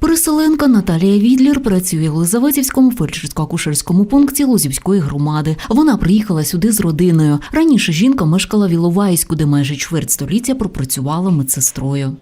Переселенка Наталія Відлір працює в Лизаветівському фельдшерсько-акушерському пункті Лозівської громади. Вона приїхала сюди з родиною. Раніше жінка мешкала в Іловайську, де майже чверть століття пропрацювала медсестрою.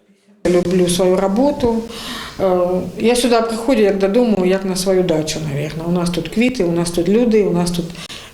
Люблю свою роботу. Е, Я сюди приходжу як додому, як на свою дачу, мабуть. У нас тут квіти, у нас тут люди, у нас тут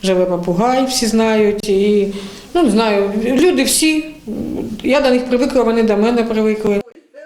живе попугай, всі знають. І, ну, знаю, люди всі. Я до них привикла, вони до мене привикли.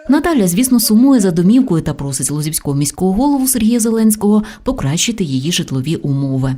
Наталя, звісно, сумує за домівкою та просить Лозівського міського голову Сергія Зеленського покращити її житлові умови.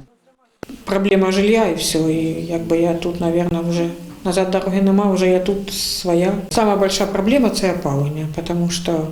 Проблема жилья і все. І якби я тут, мабуть, вже назад дороги нема, вже я тут своя. Сама большая проблема це опалення, тому що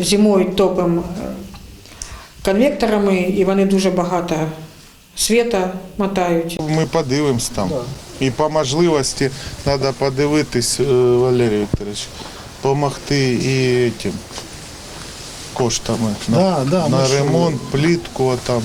зимою топимо е, конвекторами, і вони дуже багато світа мотають. Ми подивимось там. І по можливості треба подивитись, е, Валерій Вікторович, допомогти і тим коштами на, Да, да, на ми ремонт, плітку там,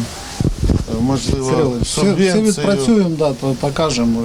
можливо, Кирило, все, все субвенцію. відпрацюємо, да, то покажемо.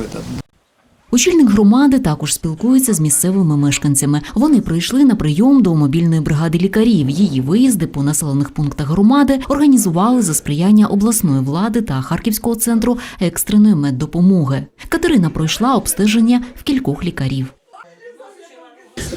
Очільник громади також спілкується з місцевими мешканцями. Вони прийшли на прийом до мобільної бригади лікарів. Її виїзди по населених пунктах громади організували за сприяння обласної влади та Харківського центру екстреної меддопомоги. Катерина пройшла обстеження в кількох лікарів.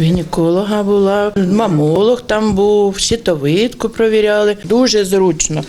Гінеколога була, мамолог там був, щитовидку провіряли. Дуже зручно.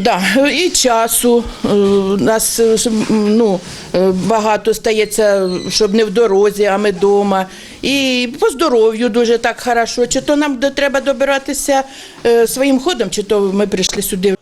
Да, і часу е, у нас е, с- м, ну, е, багато стається, щоб не в дорозі, а ми вдома. І по здоров'ю дуже так хорошо. Чи то нам треба добиратися е, своїм ходом, чи то ми прийшли сюди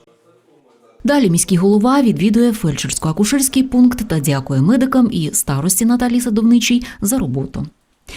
Далі міський голова відвідує фельдшерсько-акушерський пункт та дякує медикам і старості Наталії Садовничій за роботу.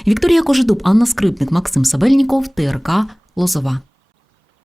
Вікторія Кожедуб, Анна Скрипник, Максим Сабельніков, ТРК Лозова.